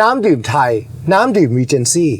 น้ำดื่มไทย น้ำดื่มรีเจนซี่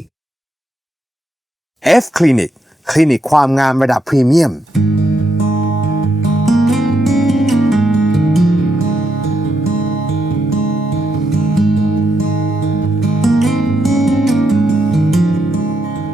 F Clinic คลินิกความงามระดับพรีเมียม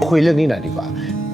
คุยเรื่องนี้หน่อยดีกว่า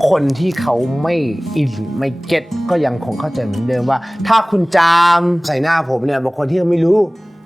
คนที่เขาไม่อินไม่เก็ตก็ยังคงเข้าใจเหมือนเดิมว่า ถ้าคุณจามใส่หน้าผมเนี่ยบางคนที่เขาไม่รู้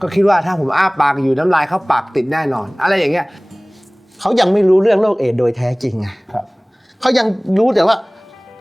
ก็คิดว่าถ้าผมอ้าปากอยู่น้ำลายเข้าปากติดแน่นอน อะไรอย่างเงี้ยเขายังไม่รู้เรื่องโรคเอดส์โดยแท้จริงไงครับเขายังรู้แต่ว่า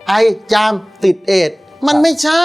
ไอจามติดเอดส์มันไม่ใช่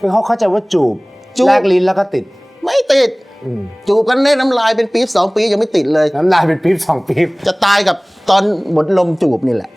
คือเขาเข้าใจว่าจูบจูบ แลกลิ้นแล้วก็ติดไม่ติด อืมจูบกันเล่นน้ำลายเป็นปี๊บสองปียังไม่ติดเลย น้ำลายเป็นปี๊บสองปี๊บจะตายกับตอนหมดลมจูบนี่แหละ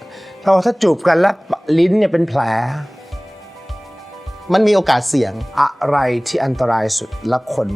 ถ้าถ้าจูบกันแล้วลิ้นเนี่ยเป็นแผล มันมีโอกาสเสี่ยง อะไรที่อันตรายสุดและคน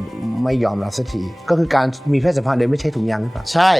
ไม่ยอมรับสักทีก็คือการมีเพศสัมพันธ์โดยไม่ใช่ถุงยางหรือเปล่า ใช่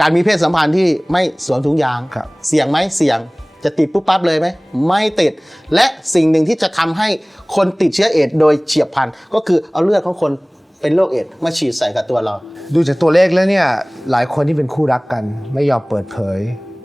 การมีเพศสัมพันธ์ที่ไม่สวมถุงยาง ครับ เสี่ยงไหมเสี่ยง จะติดปุ๊บปั๊บเลยไหม ไม่ติด และสิ่งหนึ่งที่จะทำให้คนติดเชื้อเอดส์โดยเฉียบพลัน ก็คือเอาเลือดของคนเป็นโรคเอดส์มาฉีดใส่กับตัวเรา ดูจากตัวเลขแล้วเนี่ยหลายคนที่เป็นคู่รักกัน ไม่ยอมเปิดเผย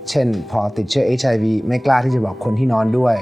เช่น พอติดเชื้อ HIV ไม่กล้าที่จะบอกคนที่นอนด้วย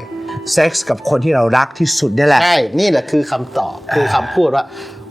เซ็กส์กับคนที่เรารักที่สุดนี่แหละ ใช่ นี่แหละคือคำตอบ คือคำพูดว่า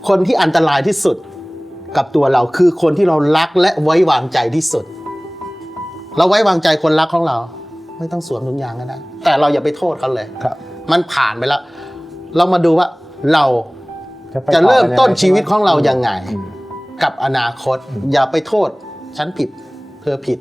คนที่อันตรายที่สุดกับตัวเราคือคนที่เรารักและไว้วางใจที่สุด เราไว้วางใจคนรักของเรา ไม่ต้องสวมถุงยางก็ได้ แต่เราอย่าไปโทษเขาเลยครับ มันผ่านไปแล้ว เรามาดูว่าเราไปจะต่อเริ่มต้นยังไงชีวิตของเรายังไงอืมกับอนาคต อย่าไปโทษ ฉันผิด เธอผิด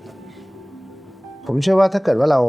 ผมเชื่อว่าถ้าเกิดว่าเรา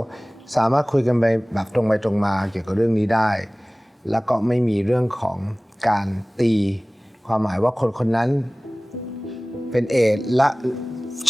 สามารถคุยกันไปแบบตรงไปตรงมาเกี่ยวกับเรื่องนี้ได้ แล้วก็ไม่มีเรื่องของการตีความหมายว่าคนคนนั้นเป็นเอดส์และ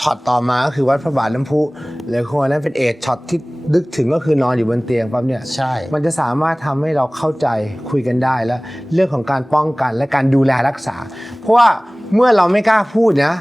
ช็อตต่อมาก็คือวัดพระบาทน้ำพุหรือคนนั้นเป็นเอดส์ช็อตที่นึกถึงก็คือนอนอยู่บนเตียงปั๊บเนี่ยใช่ มันจะสามารถทำให้เราเข้าใจคุยกันได้แล้ว เรื่องของการป้องกันและการดูแลรักษา เพราะว่าเมื่อเราไม่กล้าพูดนะ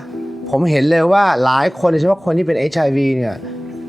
ผมเห็นเลยว่าหลายคนโดยเฉพาะคนที่เป็น HIV เนี่ย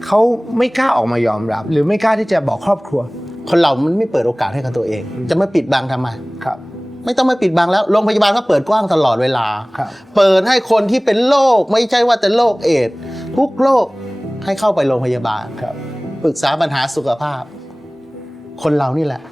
เขาไม่กล้าออกมายอมรับ หรือไม่กล้าที่จะบอกครอบครัว คนเรามันไม่เปิดโอกาสให้กับตัวเอง จะไม่ปิดบังทำไมครับ ไม่ต้องมาปิดบังแล้วโรงพยาบาลก็เปิดกว้างตลอดเวลาครับเปิดให้คนที่เป็นโรคไม่ใช่ว่าแต่โรคเอดส์ทุกโรคให้เข้าไปโรงพยาบาลครับปรึกษาปัญหาสุขภาพ คนเรานี่แหละ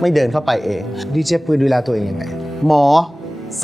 ไม่เดินเข้าไปเองดีเจปืนดูแลตัวเองยังไงหมอ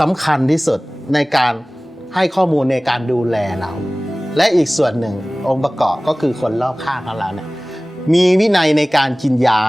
สำคัญที่สุดในการให้ข้อมูลในการดูแลเรา และอีกส่วนหนึ่งองค์ประกอบก็คือคนรอบข้างของเราเนี่ยมีวินัยในการกินยา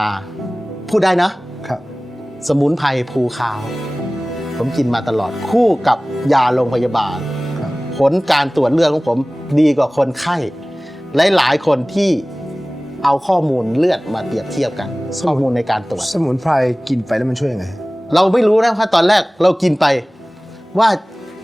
พูดได้นะครับ สมุนไพรภูคาว ผมกินมาตลอดคู่กับยาโรงพยาบาล ครับผลการตรวจเลือดของผมดีกว่าคนไข้และหลายๆคนที่เอาข้อมูลเลือดมาเปรียบเทียบกันข้อมูลในการตรวจ สมุนไพรกินไปแล้วมันช่วยยังไง เราไม่รู้นะว่าตอนแรกเรากินไป ว่า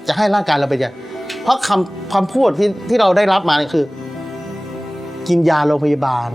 จะให้ร่างกายเราเป็นยังไง เพราะคำคำพูดที่ที่เราได้รับมาเนี่ยคือ กินยาโรงพยาบาล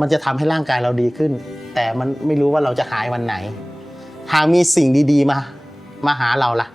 มันจะทำให้ร่างกายเราดีขึ้น แต่มันไม่รู้ว่าเราจะหายวันไหน หากมีสิ่งดีๆมา มาหาเราล่ะ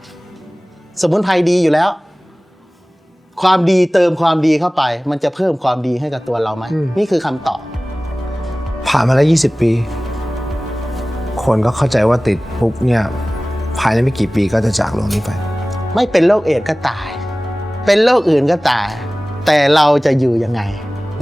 สมุนไพรดีอยู่แล้ว ความดีเติมความดีเข้าไป มันจะเพิ่มความดีให้กับตัวเราไหมอืมนี่คือคำตอบ ผ่านมาแล้ว 20 ปี คนก็เข้าใจว่าติดปุ๊บเนี่ย ภายในไม่กี่ปีก็จะจากโลกนี้ไป ไม่เป็นโรคเอดส์ก็ตาย เป็นโรคอื่นก็ตาย แต่เราจะอยู่ยังไง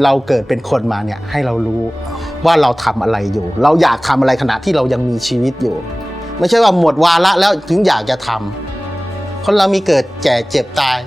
เราเกิดเป็นคนมาเนี่ยให้เรารู้ว่าเราทำอะไรอยู่ เราอยากทำอะไรขณะที่เรายังมีชีวิตอยู่ ไม่ใช่ว่าหมดวาระแล้วถึงอยากจะทำคนเรามีเกิดแก่เจ็บตาย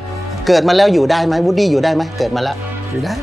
เกิดมาแล้วอยู่ได้ไหมวูดดี้อยู่ได้ไหมเกิดมาแล้วอยู่ได้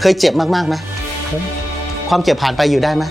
เคยเจ็บมากๆไหมเฮ้ยความเจ็บผ่านไปอยู่ได้ไหม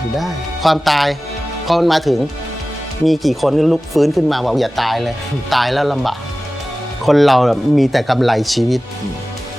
อยู่ได้ ความตายพอมันมาถึงมีกี่คนลุกฟื้นขึ้นมาบอกอย่าตายเลย ตายแล้วลำบาก คนเรามีแต่กำไรชีวิต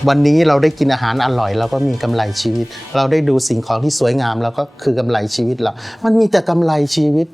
วันนี้เราได้กินอาหารอร่อยเราก็มีกำไรชีวิต เราได้ดูสิ่งของที่สวยงามเราก็คือกำไรชีวิตเรา มันมีแต่กำไรชีวิต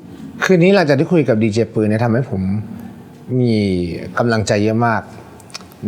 คืนนี้หลังจากที่คุยกับดีเจปืนเนี่ยทำให้ผมมีกำลังใจเยอะมาก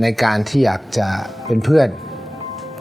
ในการที่อยากจะเป็นเพื่อน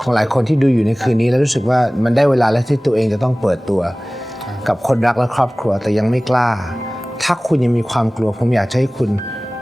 ของหลายคนที่ดูอยู่ในคืนนี้แล้วรู้สึกว่ามันได้เวลาแล้วที่ตัวเองจะต้องเปิดตัว กับคนรักและครอบครัวแต่ยังไม่กล้า ถ้าคุณยังมีความกลัวผมอยากให้คุณ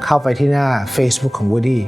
เข้าไปที่หน้า Facebook ของ Woody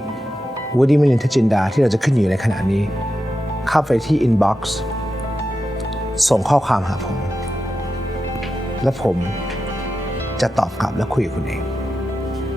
Woody มิลินทจินดาที่เราจะขึ้นอยู่ในขณะนี้ เข้าไปที่ Inbox ส่งข้อความหาผม และผมจะตอบกลับและคุยกับคุณเอง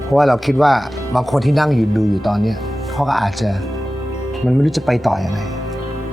เพราะว่าเราคิดว่าบางคนที่นั่งอยู่ดูอยู่ตอนนี้เขาเขาก็อาจจะมันไม่รู้จะไปต่ออยังไง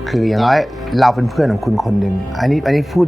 คืออย่างน้อยเราเป็นเพื่อนของคุณคนหนึ่งอันนี้อันนี้พูด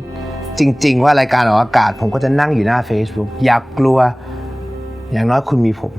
จริง ๆ ว่ารายการออกอากาศ ผมก็จะนั่งอยู่หน้า Facebook อยากกลัว อย่างน้อยคุณมีผม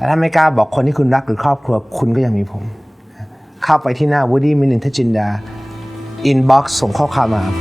แต่ถ้าไม่กล้าบอกคนที่คุณรักหรือครอบครัวคุณก็ยังมีผม เข้าไปที่หน้า Woody มินินทจินดาอินบ็อกซ์ส่งข้อความมาผม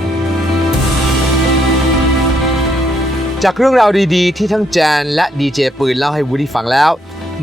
จากเรื่องราวดีๆ ที่ทั้งแจนและดีเจปืนเล่าให้วูดดี้ฟังแล้ว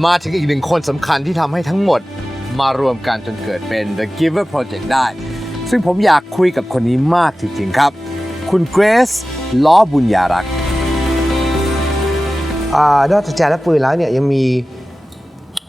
มาถึงอีกหนึ่งคนสำคัญที่ทำให้ทั้งหมด มารวมกันจนเกิดเป็น The Giver Project ได้ ซึ่งผมอยากคุยกับคนนี้มากจริงๆครับ คุณเกรซล้อบุญญารักษ์อ่านอกจากแจนและปืนแล้วเนี่ยยังมี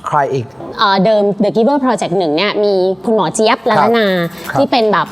ใครอีก เอ่อเดิม The Giver Project หนึ่งเนี่ยมีคุณหมอเจี๊ยบละละนา ครับที่เป็นแบบ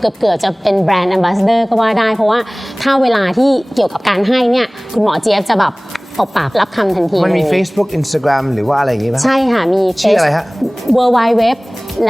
เกือบเกือบๆจะเป็นแบรนด์ a m b a s s a d o r ก็ว่าได้ เพราะว่าถ้าเวลาที่เกี่ยวกับการให้เนี่ยคุณหมอเจี๊ยบจะแบบตบปากรับคำทันทีมันมี เลย Facebook Instagram หรือว่าอะไรอย่างงี้ไหม ใช่ค่ะ มี ชื่ออะไรฮะเวอร์ไวเว็บ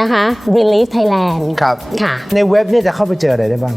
นะคะ Relief Thailand ครับ ค่ะ ในเว็บเนี่ยจะเข้าไปเจออะไรได้บ้าง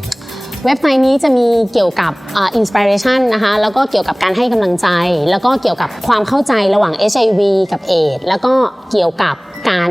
เว็บไซต์นี้จะมีเกี่ยวกับอินสปิเรชันนะคะแล้วก็เกี่ยวกับการให้กำลังใจ แล้วก็เกี่ยวกับความเข้าใจระหว่าง HIV กับเอดแล้วก็เกี่ยวกับการ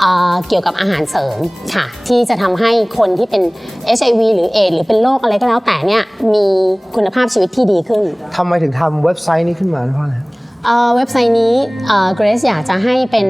เอ่อเกี่ยวกับอาหารเสริมค่ะที่จะทำให้คนที่เป็น HIV หรือเอดหรือเป็นโรคอะไรก็แล้วแต่เนี่ยมีคุณภาพชีวิตที่ดีขึ้นทำไมถึงทำเว็บไซต์นี้ขึ้นมาเพราะอะไรเอ่อเว็บไซต์นี้เกรซอยากจะให้เป็น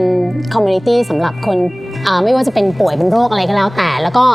คอมมูนิตี้สำหรับคนเอ่อไม่ว่าจะเป็นป่วยเป็นโรคอะไรก็แล้วแต่ แล้วก็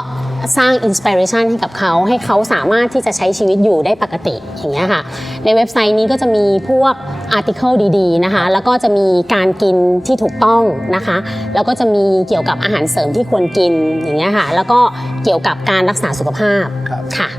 สร้างอินสปิเรชันให้กับเขาให้เขาสามารถที่จะใช้ชีวิตอยู่ได้ปกติอย่างเงี้ยค่ะ ในเว็บไซต์นี้ก็จะมีพวกอาร์ติเคิลดีๆนะคะ แล้วก็จะมีการกินที่ถูกต้องนะคะ แล้วก็จะมีเกี่ยวกับอาหารเสริมที่ควรกินอย่างเงี้ยค่ะ แล้วก็เกี่ยวกับการรักษาสุขภาพครับค่ะ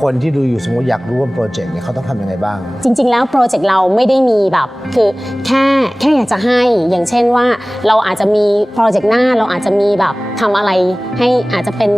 คนที่ดูอยู่สมมติอยากรู้ว่าโปรเจกต์เนี่ยเขาต้องทำยังไงบ้าง จริง ๆ แล้วโปรเจกต์เราไม่ได้มีแบบ คือแค่แค่อยากจะให้อย่างเช่นว่าเราอาจจะมีโปรเจกต์หน้าเราอาจจะมีแบบทำอะไรให้อาจจะเป็น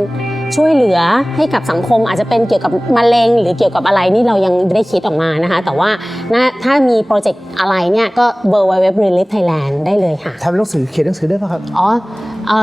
ช่วยเหลือให้กับสังคม อาจจะเป็นเกี่ยวกับมะเร็ง หรือเกี่ยวกับอะไรนี่เรายังไม่ได้คิดออกมานะคะ แต่ว่าน่าถ้ามีโปรเจกต์อะไรเนี่ยก็ w w w r e l i f Thailand ได้เลยค่ะ ทำหนังสือเขียนหนังสือได้วยป่ะครับ อ๋อ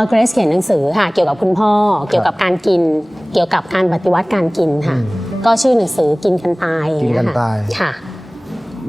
เกรซเขียนหนังสือค่ะ เกี่ยวกับคุณพ่อ เกี่ยวกับการกิน เกี่ยวกับการปฏิวัติการกินค่ะ ก็ชื่อหนังสือกินกันตายกินกันตาย ค่ะ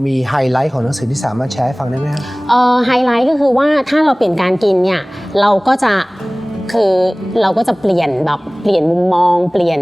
มีไฮไลท์ของหนังสือที่สามารถแชร์ให้ฟังได้ไหมครับเอ่อไฮไลท์ก็คือว่าถ้าเราเปลี่ยนการกินเนี่ยเราก็จะคือเราก็จะเปลี่ยนแบบเปลี่ยนมุมมอง เปลี่ยน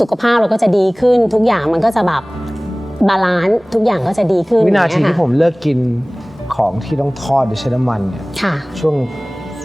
สุขภาพเราก็จะดีขึ้น ทุกอย่างมันก็จะแบบบาลานซ์ทุกอย่างก็จะดีขึ้นวินาทีอย่งที่เงี้ยผมเลิกกินของที่ต้องทอดหรือใช้น้ำมันเนี่ยค่ะ ช่วง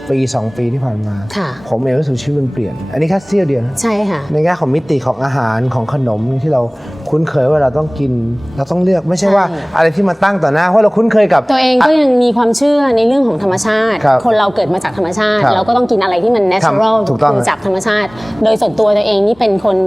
ปีสองปีที่ผ่านมา ค่ะ ผมเองรู้สึกชีวิตมันเปลี่ยน อันนี้แค่เสี้ยวเดียวนะใช่ค่ะ ในแง่ของมิติของอาหารของขนมที่เราคุ้นเคยว่าเราต้องกิน เราต้องเลือกไม่ใช่ว่าใช่อะไรที่มาตั้งต่อหน้าเพราะเราคุ้นเคยกับ ตัวเองก็ยังมีความเชื่อในเรื่องของธรรมชาติครับคนเราเกิดมาจากธรรมชาติ ครับเราก็ต้องกินอะไรที่มัน natural ถูกต้อง คือจากธรรมชาติ โดยส่วนตัวตัวเองนี่เป็นคน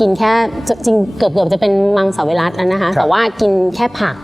กินแค่จริงเกือบเกือบจะเป็นมังสวิรัตแล้วนะคะแต่ว่ากินแค่ผัก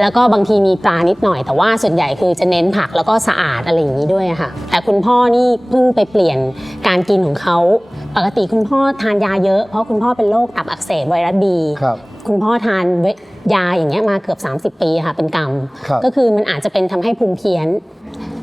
แล้วก็บางทีมีปลานิดหน่อย แต่ว่าส่วนใหญ่คือจะเน้นผักแล้วก็สะอาดอะไรอย่างนี้ด้วยอะค่ะ แต่คุณพ่อนี่เพิ่งไปเปลี่ยนการกินของเขา ปกติคุณพ่อทานยาเยอะ เพราะคุณพ่อเป็นโรคตับอักเสบไวรัสบีครับคุณพ่อทานเวยาอย่างเงี้ยมาเกือบ 30 ปีค่ะเป็นกรรมครับก็คือมันอาจจะเป็นทำให้ภูมิเพี้ยน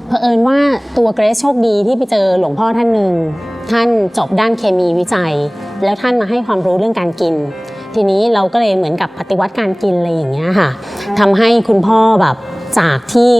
เผอิญว่าตัวเกรซโชคดีที่ไปเจอหลวงพ่อท่านหนึ่งท่านจบด้านเคมีวิจัย แล้วท่านมาให้ความรู้เรื่องการกิน ทีนี้เราก็เลยเหมือนกับปฏิวัติการกินอะไรอย่างเงี้ยค่ะ ทำให้คุณพ่อแบบจากที่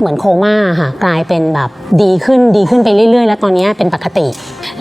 เหมือนโคม่าค่ะกลายเป็นแบบดีขึ้นดีขึ้นไปเรื่อย ๆ แล้วตอนนี้เป็นปกติ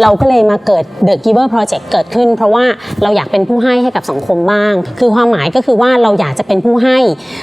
เราก็เลยมาเกิด The Giver Project เกิดขึ้น เพราะว่าเราอยากเป็นผู้ให้ให้กับสังคมบ้าง คือความหมายก็คือว่าเราอยากจะเป็นผู้ให้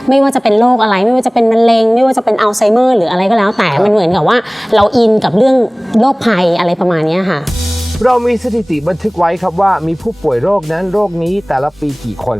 ไม่ว่าจะเป็นโรคอะไร ไม่ว่าจะเป็นมะเร็ง ไม่ว่าจะเป็นอัลไซเมอร์หรืออะไรก็แล้วแต่มันเหมือนกับว่า เราอินกับเรื่องโรคภัยอะไรประมาณนี้ค่ะ เรามีสถิติบันทึกไว้ครับว่ามีผู้ป่วยโรคนั้นโรคนี้แต่ละปีกี่คน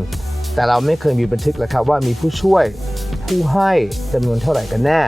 แต่เราไม่เคยมีบันทึกเลยครับว่ามีผู้ช่วยผู้ให้จำนวนเท่าไหร่กันแน่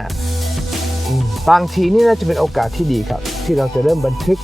อืมบางทีนี่น่าจะเป็นโอกาสที่ดีครับ ที่เราจะเริ่มบันทึก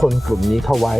คนกลุ่มนี้เข้าไว้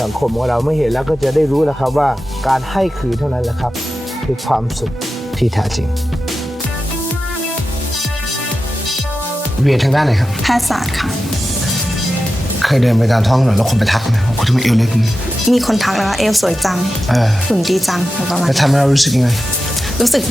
สังคมของเราไม่เห็นแล้วก็จะได้รู้แล้วครับว่าการให้คือเท่านั้นแหละครับ คือความสุขที่แท้จริงเรียนทางด้านไหนครับแพทยศาสตร์ค่ะ เคยเดินไปตามท้องถนนแล้วคนไปทักไหมว่าคุณทำไมเอวเล็กนี่มีคนทักแล้วว่าเอลสวยจังเออหุ่นดีจังประมาณแล้วทำให้เรารู้สึกยังไง รู้สึก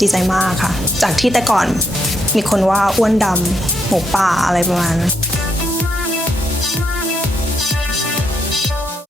ดีใจมากค่ะ จากที่แต่ก่อนมีคนว่าอ้วนดำหมูป่าอะไรประมาณนั้น